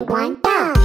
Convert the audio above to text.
One, go.